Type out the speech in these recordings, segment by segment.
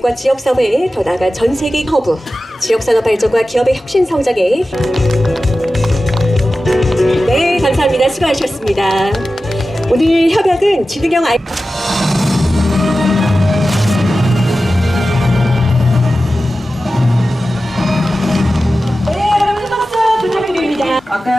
기획과 지역사회, 더 나아가 전 세계 허브, 지역산업 발전과 기업의 혁신 성장에 네, 감사합니다. 수고하셨습니다. 오늘 협약은 지능형 아이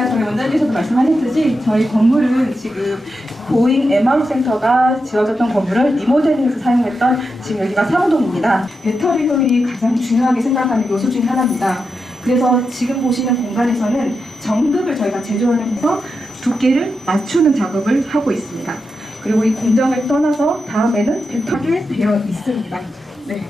아까 저희 원장님께서도 말씀하셨듯이 저희 건물은 지금 고잉 에마우 센터가 지어졌던 건물을 리모델링해서 사용했던 지금 여기가 상동입니다. 배터리 효율이 가장 중요하게 생각하는 요소 중에 하나입니다. 그래서 지금 보시는 공간에서는 정급을 저희가 제조하면서 두께를 맞추는 작업을 하고 있습니다. 그리고 이 공정을 떠나서 다음에는 배터리에 되어 있습니다. 네.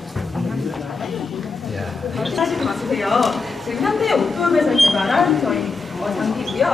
사실 마세요. 지금 현대 오토업에서 개발한 저희 어, 장비고요.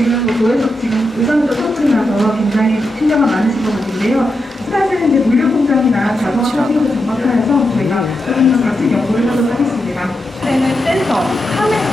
지금 뭐 도에서 지금 의상도 선물이 나서 굉장히 신경가 많으신 것 같은데요. 사실은 이제 물류 공장이나 자동화 사업도 정박하여서 저희가 조금 더 같은 연구를 하도록 하겠습니다. 때는 센서, 카메라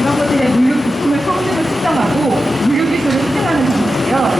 이런 것들의 물류 부품을 성능을 측정하고 물류 기술을 측정하는 장비예요.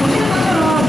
보시는 것처럼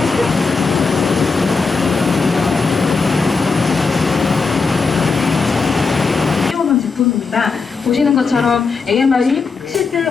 띄워놓은 제품입니다. 보시는 것처럼 AMR이 실제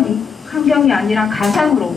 환경이 아니라 가상으로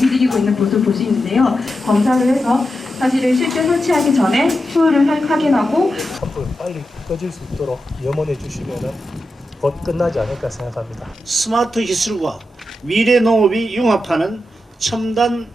움직이고 있는 모습을 볼 수 있는데요. 검사를 해서 사실은 실제 설치하기 전에 효율을 할- 확인하고 빨리 꺼질 수 있도록 염원해 주시면 곧 끝나지 않을까 생각합니다. 스마트 기술과 미래 농업이 융합하는 첨단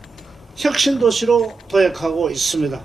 혁신 도시로 도약하고 있습니다.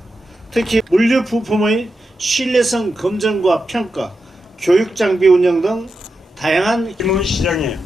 특히 물류 부품의 신뢰성 검증과 평가, 교육 장비 운영 등 다양한 김원 시장님,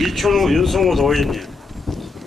이춘우 윤성호 도의원님,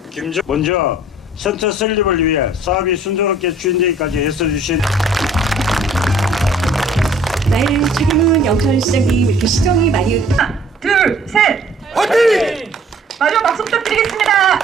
김정 먼저 센터 설립을 위해 사업이 순조롭게 추진되기까지 애써주신 네, 지금은 영천시장님 이렇게 시정이 많이 하나, 둘, 셋! 화이팅! 마지막 박수 부탁드리겠습니다.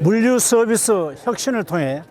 물류 서비스 혁신을 통해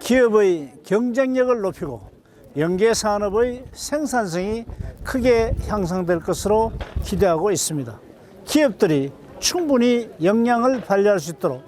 기업의 경쟁력을 높이고 연계 산업의 생산성이 크게 향상될 것으로 기대하고 있습니다. 기업들이 충분히 역량을 발휘할 수 있도록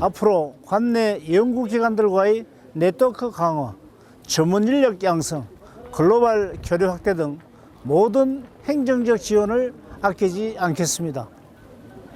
앞으로 관내 연구기관들과의 네트워크 강화, 전문 인력 양성, 글로벌 교류 확대 등 모든 행정적 지원을 아끼지 않겠습니다.